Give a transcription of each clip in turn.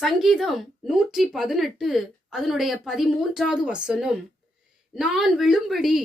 சங்கீதம் நூற்றி பதினெட்டு அதனுடைய பதிமூன்றாவது வசனம். நான் விழும்படி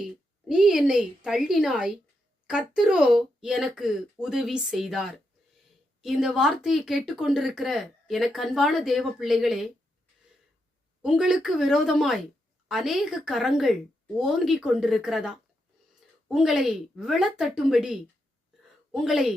நீ என்னை தள்ளினாய் கத்துரோ எனக்கு உதவி செய்தார். இந்த வார்த்தையை கேட்டுக்கொண்டிருக்கிற எனக்கு அன்பான தேவ பிள்ளைகளே உங்களுக்கு விரோதமாய் அநேக கரங்கள் ஓங்கி கொண்டிருக்கிறதா? உங்களை விழத்தட்டும்படி உங்களை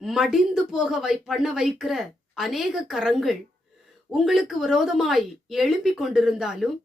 மடிந்து போக வை பண்ண வைக்கிற அநேக கரங்கள் உங்களுக்கு விரோதமாய் எழும்பிக் கொண்டிருந்தாலும்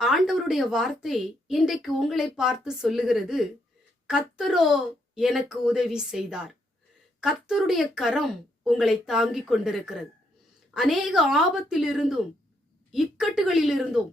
ஆண்டவருடைய வார்த்தை இன்றைக்கு உங்களை பார்த்து சொல்லுகிறது கத்தரோ எனக்கு உதவி செய்தார். கத்தருடைய கரம் உங்களை தாங்கிக் கொண்டிருக்கிறது. அநேக ஆபத்திலிருந்தும் இக்கட்டுகளிலிருந்தும்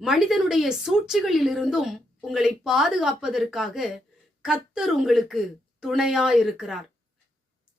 மனிதனுடைய சூழ்ச்சிகளிலிருந்தும் உங்களை பாதுகாப்பதற்காக கத்தர் உங்களுக்கு துணையா இருக்கிறார்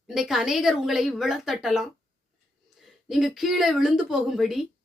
இன்னைக்கு அநேகர் உங்களை விழத்தட்டலாம். நீங்க கீழே விழுந்து போகும்படி.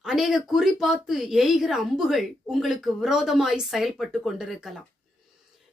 அநேக குறி பார்த்து எய்கிற அம்புகள் உங்களுக்கு விரோதமாய் செயல்பட்டு கொண்டிருக்கலாம்.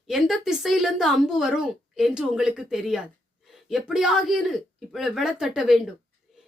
எந்த திசையிலிருந்து அம்பு வரும் என்று உங்களுக்கு தெரியாது. எப்படியாகிலும் இப்ப தட்ட வேண்டும்.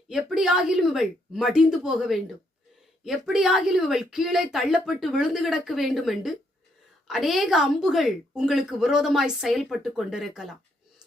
எப்படியாகிலும் இவள் மடிந்து போக வேண்டும். எப்படியாகிலும் இவள் கீழே தள்ளப்பட்டு விழுந்து கிடக்க வேண்டும் என்று அநேக அம்புகள் உங்களுக்கு விரோதமாய் செயல்பட்டு கொண்டிருக்கலாம்.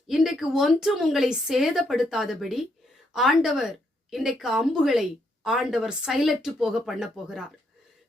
இன்றைக்கு ஒன்றும் உங்களை சேதப்படுத்தாதபடி ஆண்டவர் இன்றைக்கு அம்புகளை ஆண்டவர் செயலற்று போக பண்ண போகிறார்.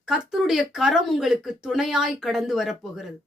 கத்தருடைய கரம் உங்களுக்கு துணையாய் கடந்து வரப்போகிறது.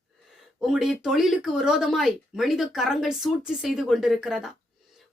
உங்களுடைய தொழிலுக்கு விரோதமாய் மனித கரங்கள் சூழ்ச்சி செய்து கொண்டிருக்கிறதா?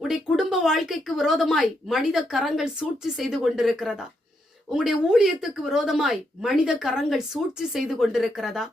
உங்களுடைய குடும்ப வாழ்க்கைக்கு விரோதமாய் மனித கரங்கள் சூழ்ச்சி செய்து கொண்டிருக்கிறதா? உங்களுடைய ஊழியத்துக்கு விரோதமாய் மனித கரங்கள் சூழ்ச்சி செய்து கொண்டிருக்கிறதா?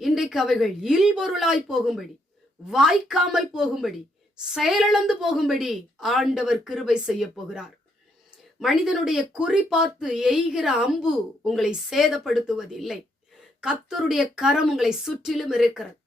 இன்றைக்கு அவைகள் இல்பொருளாய் போகும்படி வாய்க்காமல் போகும்படி செயலிழந்து போகும்படி ஆண்டவர் கிருபை செய்ய போகிறார். மனிதனுடைய குறி பார்த்து எய்கிற அம்பு உங்களை சேதப்படுத்துவதில்லை. கத்தருடைய கரம் உங்களை சுற்றிலும் இருக்கிறது.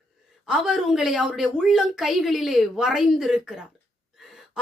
அவர் உங்களை அவருடைய உள்ளம் கைகளிலே வரைந்திருக்கிறார்.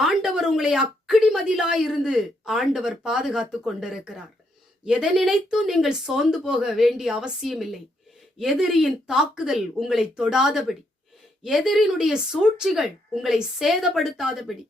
ஆண்டவர் உங்களை அக்கிடி மதிலாய் இருந்து ஆண்டவர் பாதுகாத்து கொண்டிருக்கிறார். எதை நினைத்தும் நீங்கள் சோர்ந்து போக வேண்டிய அவசியம் இல்லை எதிரியின் தாக்குதல் உங்களை தொடாதபடி எதிரினுடைய சூழ்ச்சிகள் உங்களை சேதப்படுத்தாதபடி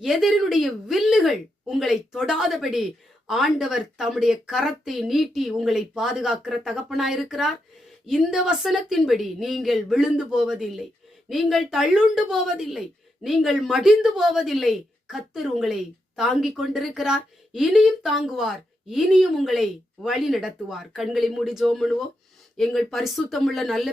எதிரினுடைய வில்லுகள் உங்களை தொடாதபடி ஆண்டவர் தம்முடைய கரத்தை நீட்டி உங்களை பாதுகாக்கிற தகப்பனாயிருக்கிறார். இந்த வசனத்தின்படி நீங்கள் விழுந்து போவதில்லை. நீங்கள் தள்ளுண்டு போவதில்லை. நீங்கள் மடிந்து போவதில்லை. கத்தர் உங்களை தாங்கிக் கொண்டிருக்கிறார். இனியும் தாங்குவார். இனியும் உங்களை வழி நடத்துவார். கண்களை மூடி ஜோம் பண்ணுவோம். எங்கள் பரிசுத்தமுள்ள நல்ல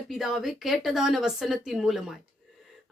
பிதாவே கேட்டதான வசனத்தின் மூலமாய்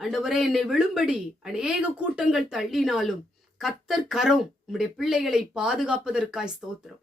ஆண்டவரே என்னை விழும்படி அநேக கூட்டங்கள் தள்ளினாலும் கத்தர் கரம் உம்முடைய பிள்ளைகளை பாதுகாப்பதற்காய் ஸ்தோத்திரம்.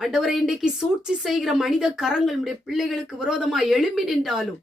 ஆண்டவரை இன்றைக்கு சூழ்ச்சி செய்கிற மனித கரங்கள் உடைய பிள்ளைகளுக்கு விரோதமாக எழும்பி நின்றாலும்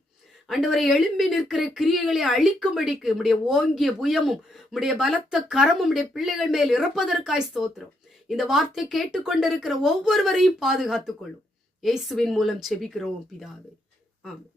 ஆண்டவரை எழும்பி நிற்கிற கிரியைகளை அழிக்கும்படிக்கு உடைய ஓங்கிய புயமும் உடைய பலத்த கரமும் உடைய பிள்ளைகள் மேல் இறப்பதற்காய் ஸ்தோத்திரம். இந்த வார்த்தை கேட்டுக்கொண்டிருக்கிற ஒவ்வொருவரையும் பாதுகாத்துக் கொள்ளும் இயேசுவின் மூலம் செபிக்கிறோம் பிதாவே. ஆமாம்